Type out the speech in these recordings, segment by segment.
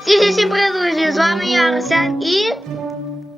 Всі всі всі друзі! З вами я Арсен і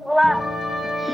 Влад,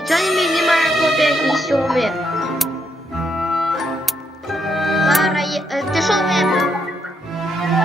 сьогодні ми знімаємо копії сьомі. Лара, є- е, ти що вибрав?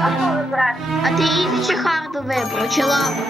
а що вибрати? А ти ізі чи харду вибрав? Чи лаву?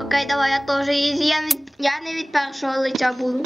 Окей, давай, я теж ізі. Я, від, я не від першого лиця буду.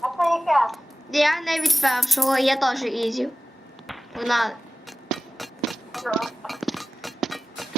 А це яке? Я не від першого, я теж ізі. Погнали.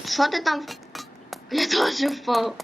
Що ти там? Я теж впав.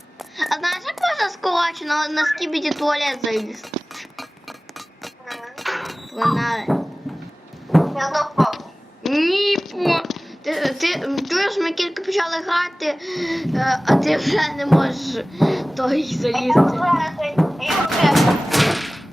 А знаєш, як можна скорочено на скібіді туалет заліз? Погнали. Я допав. Ні, по. Ти, ти, чуєш, ми тільки почали грати, е, а ти вже не можеш той залізти.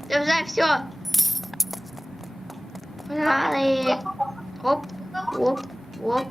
Ти вже все. Погнали. Оп, оп, оп.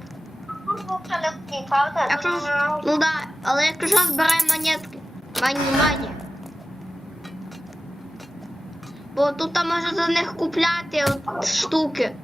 Якщо ж, ну да, але якщо що, збирай монетки. Мані, мані. Бо тут там можна за них купляти от штуки.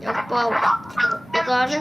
Я впав. Теж?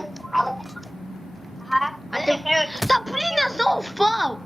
А ти. Та блін, я знову впав.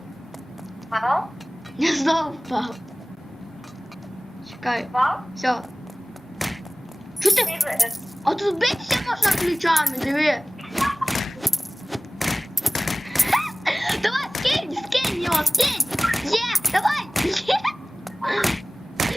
Я знову впав. Чекай, все. Чого ти? А тут битися можна ключами, диви. Давай, скинь, скинь його, скинь. Є, давай. Є.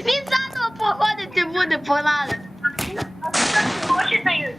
Він заново походити буде, погнали. Гроші дають.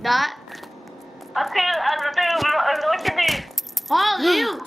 Да? А ти, а ти гроші дають. О, Лів.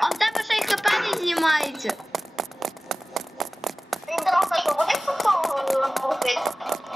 А в тебе ще й ХП не знімається. Він що буде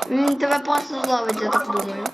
Він тебе просто зловить, я так думаю.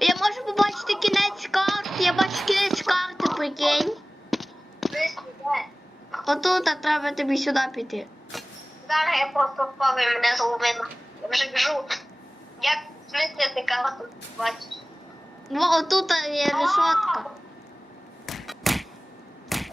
Я можу побачити кінець карти, я бачу кінець карти, прикинь. Отут а треба тобі сюди піти. Зараз я просто впав і мене зловила. Я вже біжу. Як змістити карту, бачиш? Ну, отут є решетка.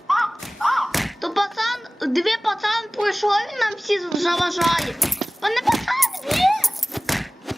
А, а! То пацан, диви, пацан пройшов, він нам всі заважає. Пане пацан, де?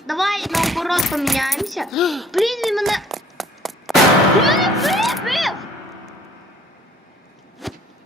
Давай наоборот поміняємося. Блін, він мене. Він мене прибив!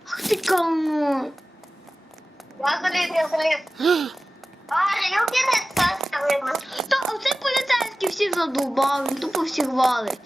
Ах ти кому. Я заліз, я заліз. А, я кінець так. Та оцей поліцейський всіх задовбав, він тупо всіх валить.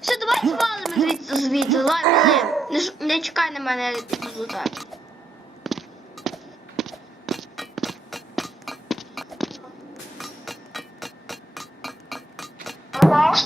Все, давай звалимо звідси звідси, давай вали. Не, не чекай на мене, я піду до.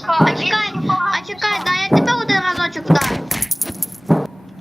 А чекай, а чекай, дай я тебе один разочок вдарю.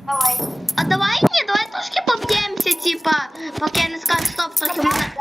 Давай. А давай ні, давай трошки поб'ємося, типа, поки я не скажу стоп, трохи монет.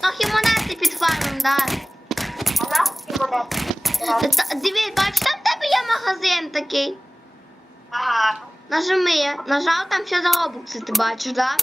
Трохи монети під фармом, да. Дивись, бачиш, там в тебе є магазин такий. Нажми, нажав там все за робокси, ти бачиш, да?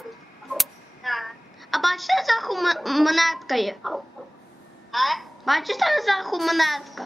Так. А бачиш, там зверху монетка є. А? Бачиш, там зверху монетка.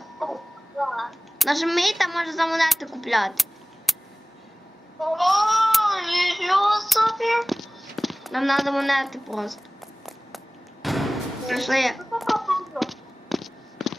Так. Нажми, там можна за монети купляти. О, нічого собі. Нам треба монети просто. Пішли.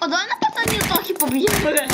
О, давай на пацанів трохи поб'ємо.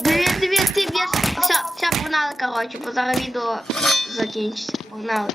Дивись, дивись, ти б'єш. Все, все, погнали, коротше, бо зараз відео закінчиться. Погнали.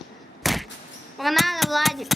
Погнали, Владик.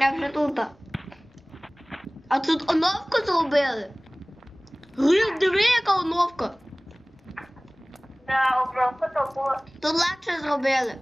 Я вже тут. А тут оновку зробили. Грив, диви, яка оновка. Да, обробка то. Тут легше зробили.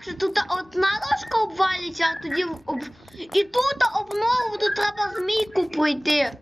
Легше, тут одна ложка обвалюється, а тоді об... І тут обнову тут треба змійку пройти.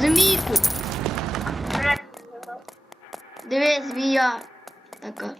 Змійку. Диви, змія. Така.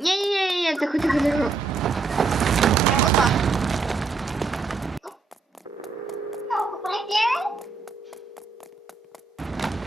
Ні-ні-ні, тихо, тихо, тихо. Отак. Прикинь?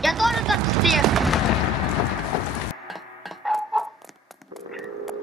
Я встиг.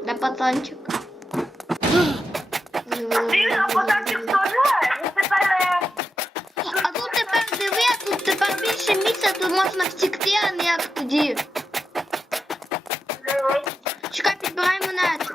Де пацанчик? Ти а потім теж. Ну тепер А тут тепер диви, тут тепер більше місця, тут можна втікти, а не як тоді. Чекай, підбирай монети.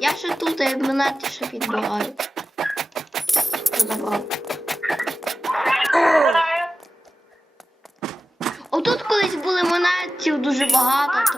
Я ще тут, я монети ще підбираю. Забрав.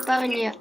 Багато,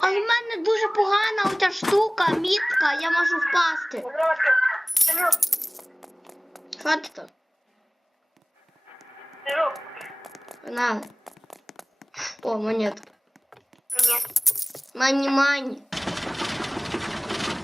а в мене дуже погана оця штука, мітка, я можу впасти. Що ти там? Погнали. О, монетка. Мані мані.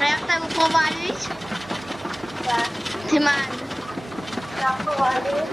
А я в тебе провалююсь? Так, Ти мене. я повалюю.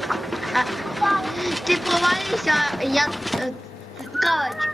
А, ти провалюєшся, а я. е, Коротше,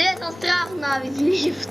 де застряг навіть ліфт.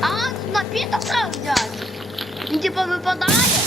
А, тут напіток треба взяти. Він типу випадає.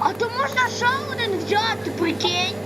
А, то можна ще один взяти, прикинь.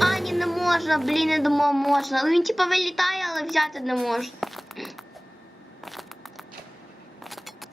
А, ні, не можна, блін, я думав, можна. Ну він типу вилітає, але взяти не можна.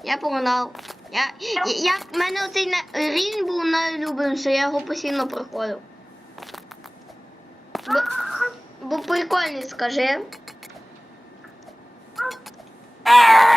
Я погнав. Я, я, я, в мене оцей на, рівень був найулюбленіший, я його постійно проходив. Бо, бо прикольний, скажи.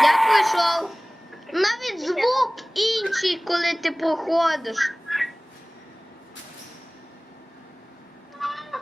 Я пройшов. Навіть звук інший, коли ти проходиш.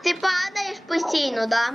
Ти падаєш постійно, да?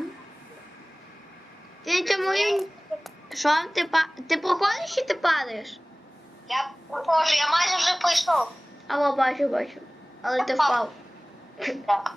Ти рівні. Що? Ти, па... ти проходиш чи ти падаєш? Я похоже, я майже вже прийшов. Або бачу, бачу. Але ти впав. Так.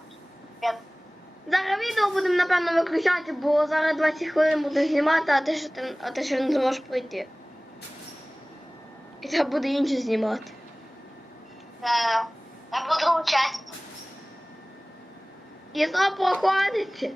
Зараз відео будемо, напевно, виключати, бо зараз 20 хвилин буду знімати, а ти ще, ти- а ти ще не зможеш пройти. І треба буде інше знімати. е, я буду другу часть. І знову проходиться.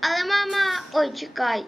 Але мама. Ой, чекай.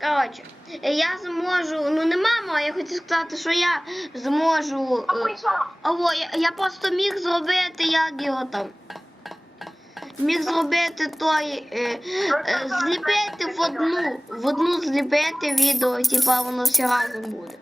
Коротше, я зможу. Ну не мама, а я хотів сказати, що я зможу. Е, прийшов. Я, я просто міг зробити, як його там. Міг зробити той. Е, е, зліпити в одну. В одну зліпити відео, типа воно все разом буде.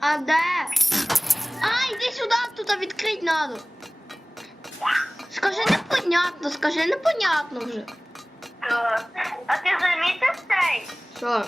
А де? А, йди сюди, тут відкрити надо. Скажи непонятно, скажи непонятно вже. Е, А ти замітив цей? Що?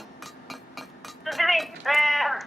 Ну дивись, е,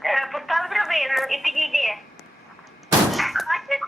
е, постав драбину і підійди. Бачиш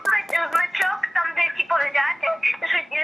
значок там, де типу взяти,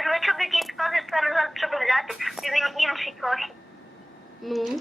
значок, який показує це назад, щоб взяти, і він інший трохи. Ну.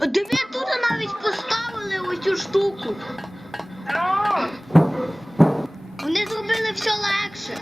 А Диви, тут навіть поставили оцю штуку. Ну, Вони зробили все легше.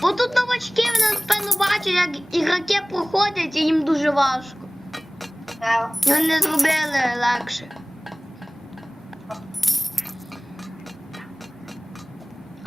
Бо тут новачки, вони напевно бачать, як ігроки проходять, і їм дуже важко. І вони зробили легше.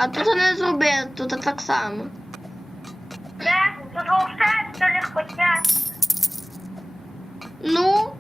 А тут вони зробили, тут так само. це, тут все, все легкотня. Ну,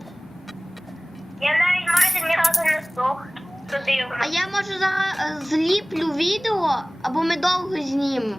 Я навіть майже ні разу не здох. Туди а я може зараз е, зліплю відео, або ми довго знімемо.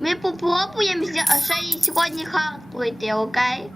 Ми попробуємо зя- а ще і сьогодні хард пройти, окей?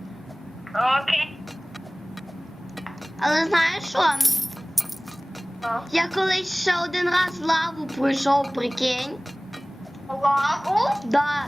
Окей. Але знаєш що? Я колись ще один раз лаву пройшов, прикинь. Лаву? Да.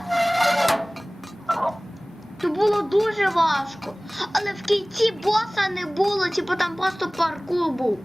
То було дуже важко. Але в кінці боса не було, типу там просто паркур був.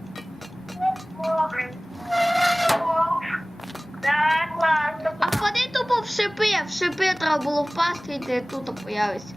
А впади тупо в шипи, в шипи треба було впасти і ти тут появишся.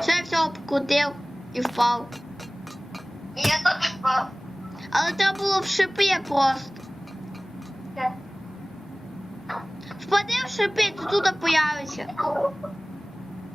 Все, все обкрутив і впав. Я тут впав. Але треба було в шипи просто. Впади в шипи, ти тут появишся.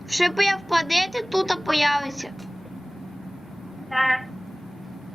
В шипи впади, ти тут появишся. Так.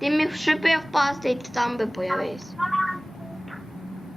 Ти міг в шипи впасти і ти там би появився.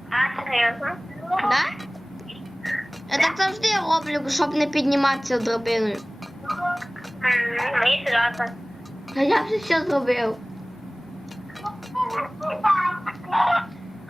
А, серйозно? Да? Я так завжди роблю, щоб не підніматися драбиною. Мені серйозно. Та я вже все зробив.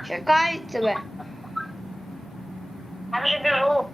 Чекаю тебе. Я вже біжу.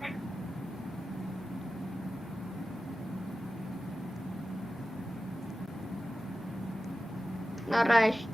Нарешті.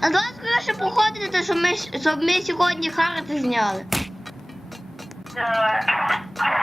А давай скоріше походити, щоб ми, щоб ми сьогодні харти зняли. Е,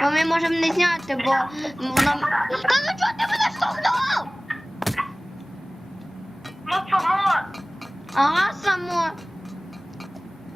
Бо ми можемо не зняти, бо нам. Та ну чого ти мене штовхнув? Ну чому? Ага, само.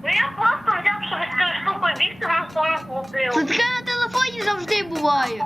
Ну я просто взяв, з цією штукою на своєму Це купив. таке на телефоні завжди буває.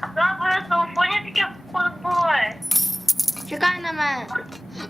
Так, на телефоні таке буває. Чекай на мене.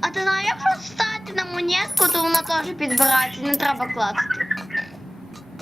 А ти знаєш, якщо стати на монетку, то вона теж підбирається, не треба класти.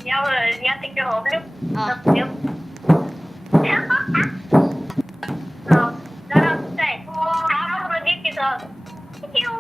Я, вже- я таке роблю. А. Зараз цей. Камеру на і зразу.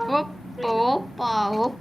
Оп, опа, оп.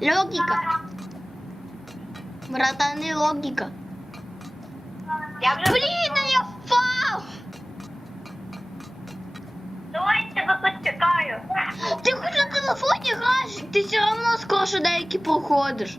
Логіка. Братани, логіка. Я вже... Блін, я впав! Давай я тебе тут чекаю. Ти хоч на телефоні граєш, ти все одно скорше деякі проходиш.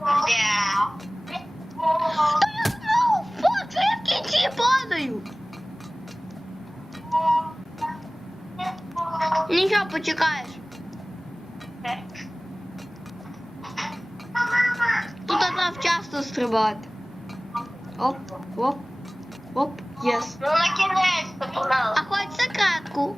Та я знову впав, що я в кінці падаю. Нічого, почекаєш. Тут вчасно стрибати. Оп, оп, оп, єс. Ну, на кінець починала. А хоч секретку.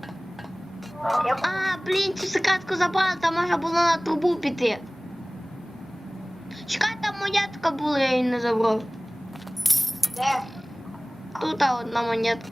А, блін, цю секретку забрали, там можна було на трубу піти. Чекай, там монетка була, я її не забрав. Де? Тут одна монетка.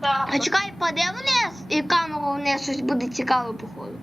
Так. А чекай, паде вниз і камеру вниз щось буде цікаве, походу.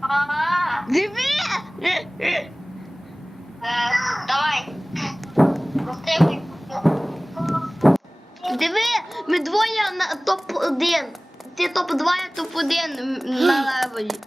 Ага. Диви! Давай. Диви, ми двоє на топ-1. Ти топ-2, я топ-1 на левелі.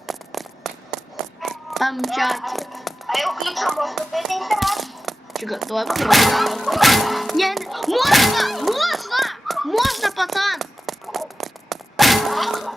Там в чаті. А я включу, можна бити інтернет? Чекай, давай попробуємо. Ні, не- можна! Можна! Можна, пацан!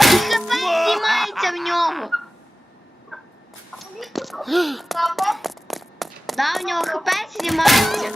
І хп знімається в нього. Да, в нього хп знімається.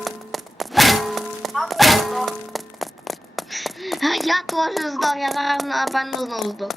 Я теж здав, я зараз напевно знову здав.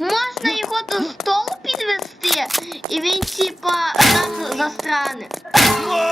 Можна його до столу підвести, і він типа там застране.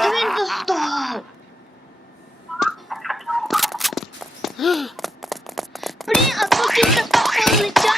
І він достав. Блін, а тут і така полиця.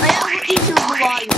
А я його ізі вбиваю.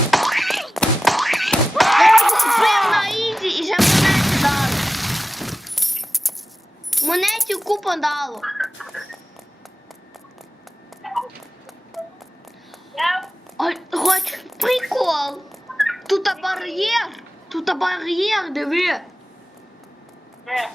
Я його збив на ізі і ще монети дали. Монетів купа дало. Я А хоч прикол. Тут бар'єр. Тут бар'єр, диви. Де?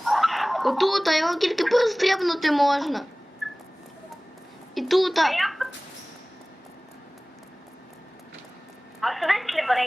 Отут, а його тільки перестрибнути можна. І тут. А я... А в смислі бери?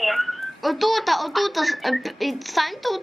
Отут, отут, е, п- і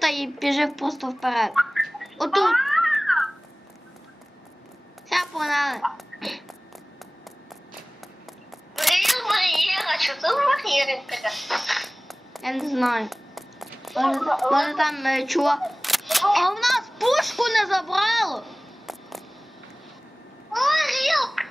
тут і біжи просто вперед. Отут. Все, погнали. Блін, Маріра, що це Маріра така? Я не знаю. Може, може там е, чувак. А в нас пушку не забрало. Маріра!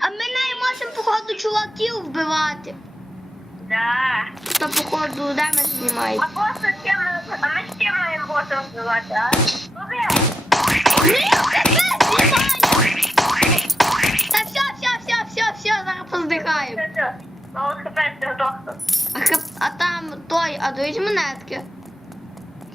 А ми не можемо, походу, чуваків вбивати. Да. Та походу, де ми А боса з ким ми... А ми з ким маємо боса вбивати, а? Добре. Тебе знімаю! Та все, все, все, все, все, зараз поздихаємо. Все, все. Мало хп, все. А, а там той, а дають монетки.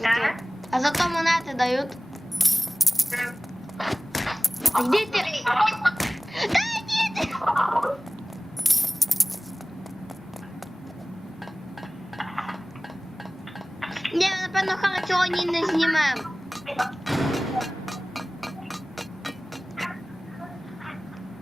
Так. А зато монети дають. А йди ти. Та йди напевно, хана не знімемо.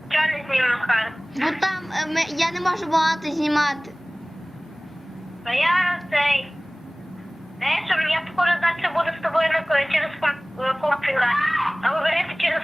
Чого не знімемо, хана? Ну, Бо там е, ми, я не можу багато знімати. Та я цей. Знаєш, я походу далі буду з тобою на, через комп'ютер. Е, а говорити через...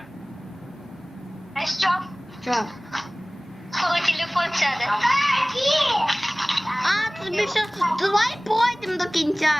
А що? Що? Коли телефон сяде. А, тут більше... Давай пройдемо до кінця.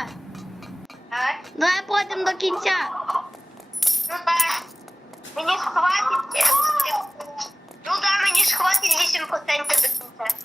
Ну, давай пойдем до кінця. Ну так. Мені ж. Ну да, мені ж хватить 8% до кінця.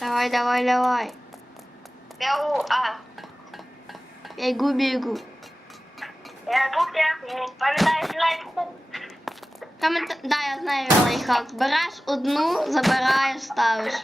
Давай, давай, давай. Бегу, а. Бегу, бегу. Бегу, бегу. Пам'ятаєш лайфхак? Пам'ят... Да, я знаю лайфхак. Береш одну, забираешь, ставишь.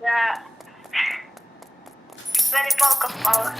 Да. мене палка впала.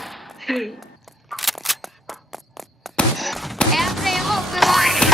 Я вже його.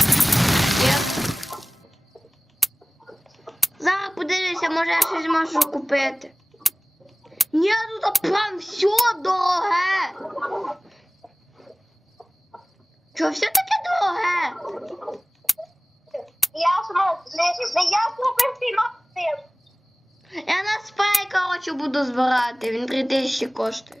забрати, він 3 ще коштує.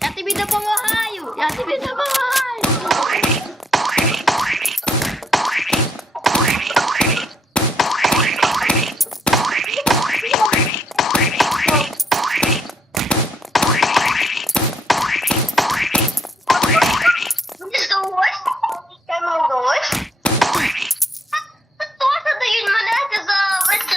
Я тобі допомагаю! Я тобі допомагаю!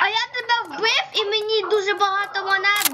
А я тебе вбив і мені дуже багато монет.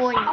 40.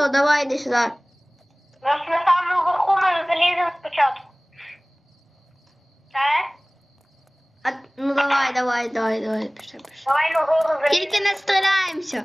Все, давай йди сюди. Нас на самому верху ми заліземо спочатку. Так? А, ну давай, давай, давай, давай, пішли, пішли. Давай на гору заліземо. Тільки не стріляємося.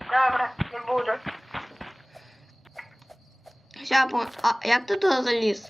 Добре, не буду. Ща, по... А як ти туди заліз?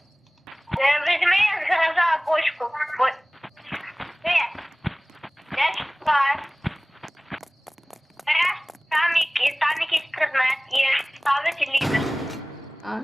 Е, Візьми з гаража бочку. Бо... Ти, я чекаю. Там, який- там якийсь предмет і ставиш і лізеш. А?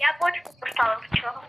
Я бочку поставив чого.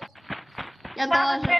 Я Зараз теж.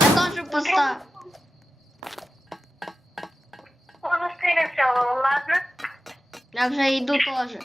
Я теж постав. Зустрінемося, ладно? Я вже йду теж.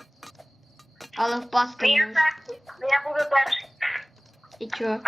Але впасти Я можу. перший. Я буду перший. І чо? Я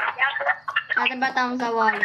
Я тебе там завалю.